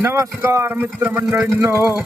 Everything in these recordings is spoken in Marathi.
नमस्कार मित्रमंडळींनो.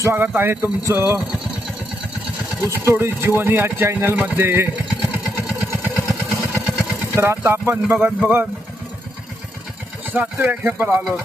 स्वागत आहे तुमचं ऊसतोडी जीवन या चॅनलमध्ये. तर आता आपण बघत बघत सातव्या खेपर आलो.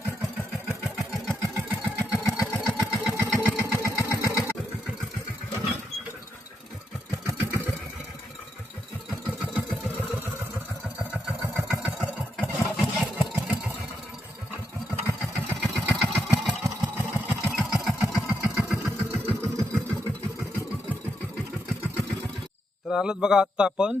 तर आलोच बघा आता आपण.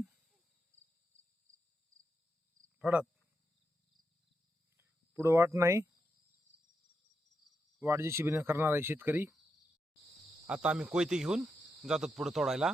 फडात. पुढं वाट नाही. वाढजी शिबिर करणार आहे शेतकरी. आता आम्ही कोयते घेऊन जातो पुढं तोडायला.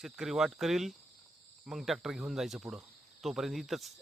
शेतकरी वाट करील मग ट्रॅक्टर घेऊन जायचं पुढं. तोपर्यंत इथंच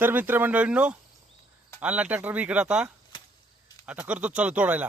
तर मित्रमंडळींनो आणला ट्रॅक्टर बी इकडे आता. आता करतो चालू तोडायला.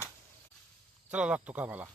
चला लागतो का मला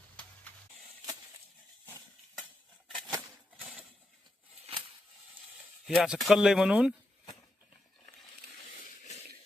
हे असं कल्लय म्हणून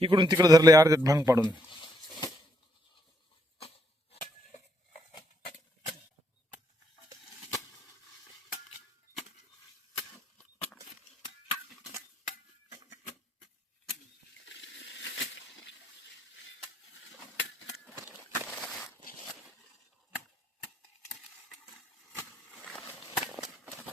इकडून तिकडे धरलंय अर्ध्यात भांग पाडून.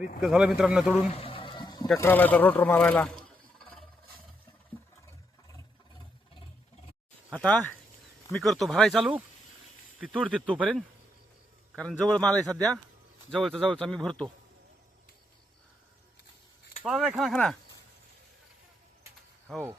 तर इतकं झालं मित्रांनो तोडून. ट्रॅक्टर आला तर रोटर मारायला. आता मी करतो भराय चालू. ती तोडते तोपर्यंत. कारण जवळ माल आहे सध्या. जवळचा जवळचा मी भरतो. खाना खाना. हो.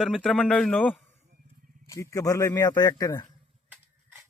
तर मित्रमंडळींनो इतकं भरलंय मी आता एकट्यानं.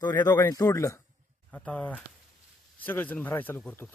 तर ह्या दोघांनी तोडलं. आता सगळेजण भरायला चालू करतो.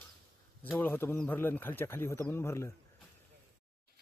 जवळ होतं म्हणून भरलं आणि खालच्या खाली होतं म्हणून भरलं.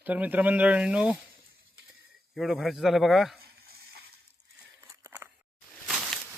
तर मित्रमंडळींनो एवढं भरायचं झालं बघा.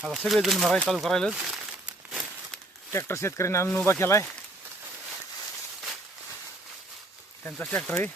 आता सगळेजण भरायला चालू करायला. ट्रॅक्टर शेतकऱ्यांनी आणून उभा केला आहे त्यांचा ट्रॅक्टर आहे.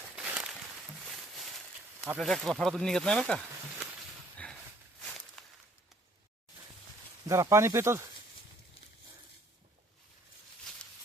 आपल्या ट्रॅक्टरला फडातून निघत नाही बरं का? जरा पाणी पितो.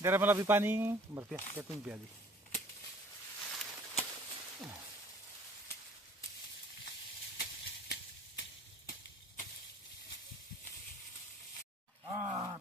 जरा मला बी पाणी. बरं प्या त्यातून प्या आधी.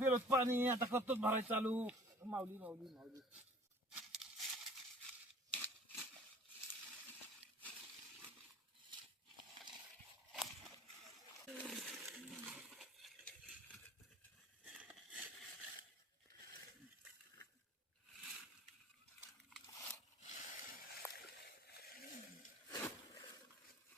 पेलोत पाणी आता करतोच भरायचं चालू. माऊली माऊली माऊली.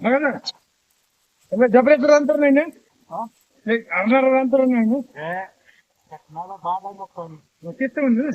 बघा ना त्यामुळे जबऱ्याचं अंतर नाही ना ते अर्धार अंतर नाही ना मग तेच तर म्हणलं ना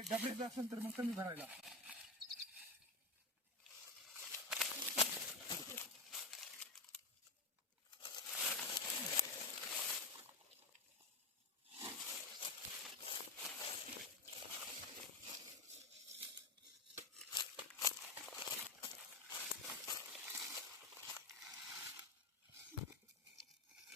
डबऱ्याचं असेल तर मग कमी भरायला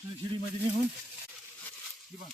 Şimdi çileyim hadi ne hon? Gidin.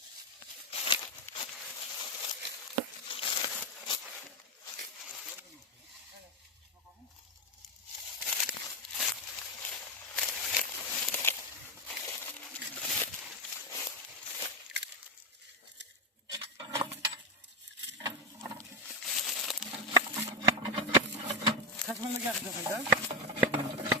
शिडीमध्ये निघून ही बघ.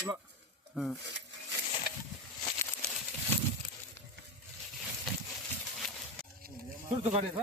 तुला हं. सोडतो गाडीचा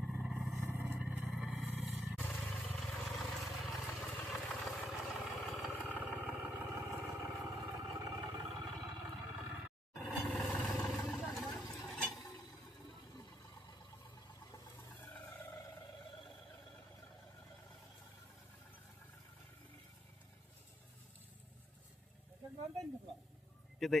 तिथे.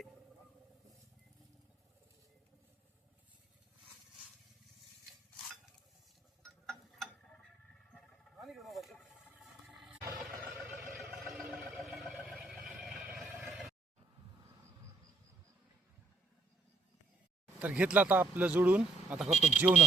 तर घेतलं आता आपलं जोडून. आता करतो जेवण.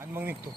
आणि मग निघतो.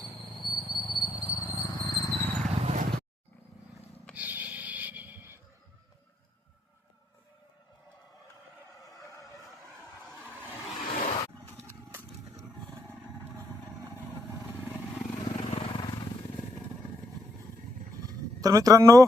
तर मित्रांनो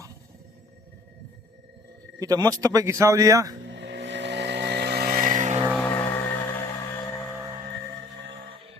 इथं मस्तपैकी सावली या.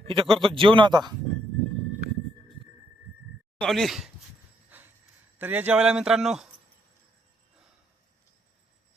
इथं करतो जेवण आता. सावली तर या जेवायला मित्रांनो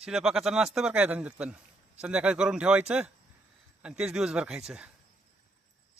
शिलापाकाचा नाश्ता बरं काय धंद्यात पण. संध्याकाळी करून ठेवायचं आणि तेच दिवसभर खायचं.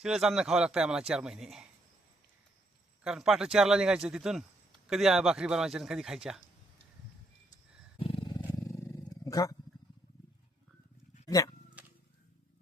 शिळच अन्न खावं लागतं आम्हाला चार महिने. कारण पाठ चारला निघायचं तिथून. कधी आ- भाकरी बनवायच्या आणि कधी खायच्या? खा. न्या.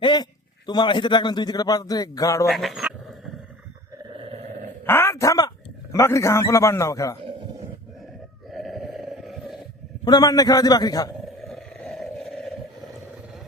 ए तुम्हाला इथे टाकलं तुम्ही तिकडे पाहतो गाड हा थांबा. भाकरी खा पुन्हा बांधणार खेळा. पुन्हा मांडणं खेळा ती भाकरी खा.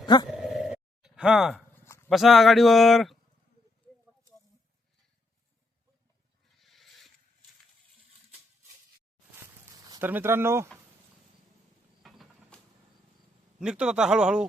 खा. हा. बसा गाडीवर. तर मित्रांनो निघतो आता हळूहळू.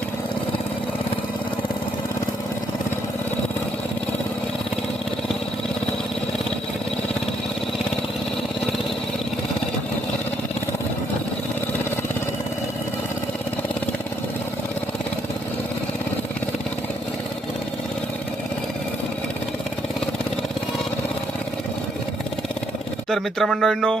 तर मित्रमंडळींनो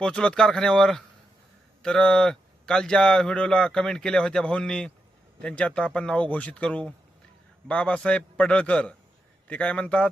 पोचलोत कारखान्यावर. तर काल ज्या व्हिडिओला कमेंट केल्या होत्या भाऊंनी त्यांची आता आपण नाव घोषित करू. बाबासाहेब पडळकर ते काय म्हणतात?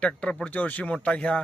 ट्रॅक्टर पुढच्या वर्षी मोठा घ्या.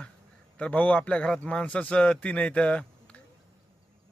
तर भाऊ आपल्या घरात माणसंच तीन आहेत.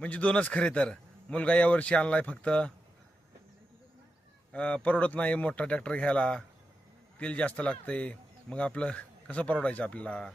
म्हणजे दोनच खरे तर. मुलगा यावर्षी आणला आहे फक्त. परवडत नाही मोठा ट्रॅक्टर घ्यायला. तेल जास्त लागते मग आपलं कसं परवडायचं आपल्याला?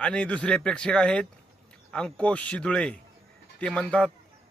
आणि दुसरे प्रेक्षक आहेत अंकोश शिदुळे. ते म्हणतात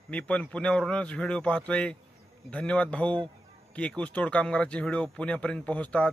मी पण पुण्यावरूनच व्हिडिओ पाहतोय. धन्यवाद भाऊ की एक ऊसतोड कामगाराचे व्हिडिओ पुण्यापर्यंत पोहोचतात.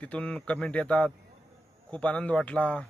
तिथून कमेंट येतात. खूप आनंद वाटला.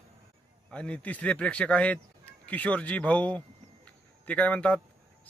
आणि तिसरे प्रेक्षक आहेत किशोरजी भाऊ. ते काय म्हणतात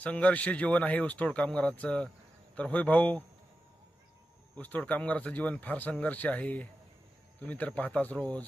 संघर्ष जीवन आहे ऊसतोड कामगाराचं. तर होय भाऊ ऊसतोड कामगाराचं जीवन फार संघर्ष आहे. तुम्ही तर पाहताच रोज.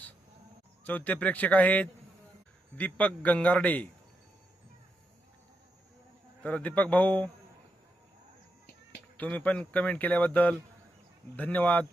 चौथे प्रेक्षक आहेत दीपक गंगारडे. तर दीपक भाऊ तुम्ही पण कमेंट केल्याबद्दल धन्यवाद.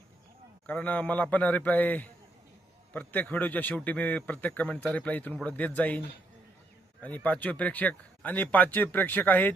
कारण मला पण रिप्लाय प्रत्येक व्हिडिओच्या शेवटी मी प्रत्येक कमेंटचा रिप्लाय इथून पुढे देत जाईन. आणि पाचवे प्रेक्षक आणि पाचवे प्रेक्षक आहेत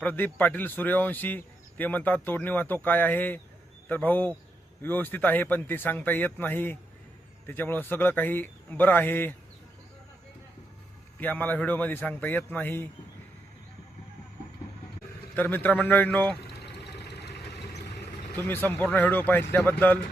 प्रदीप पाटील सूर्यवंशी. ते म्हणतात तोडणी वाहतो काय आहे? तर भाऊ व्यवस्थित आहे पण ते सांगता येत नाही. त्याच्यामुळं सगळं काही बरं आहे. ते आम्हाला व्हिडिओमध्ये सांगता येत नाही. तर मित्रमंडळींनो तुम्ही संपूर्ण व्हिडिओ पाहिजे त्याबद्दल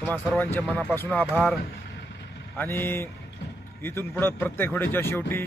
तुम्हा सर्वांचे मनापासून आभार. आणि इथून पुढं प्रत्येक व्हिडिओच्या शेवटी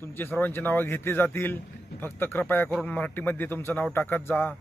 तुमचे सर्वांची नावं घेतली जातील. फक्त कृपया करून मराठीमध्ये तुमचं नाव टाकत जा.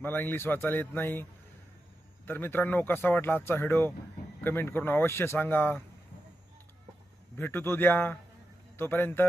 मला इंग्लिश वाचायला येत नाही. तर मित्रांनो कसा वाटला आजचा व्हिडिओ? कमेंट करून अवश्य सांगा. भेटू तो द्या तोपर्यंत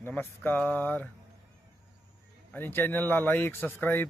नमस्कार. आणि चॅनलला लाईक सबस्क्राईब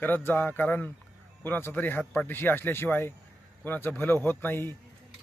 करत जा कारण कुणाचा तरी हात पाठीशी असल्याशिवाय कुणाचं भलं होत नाही.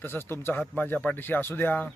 तसंच तुमचा हात माझ्या पाठीशी असू द्या.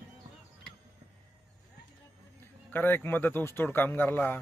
करा एक मदत ऊसतोड कामगारला.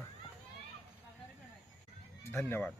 धन्यवाद.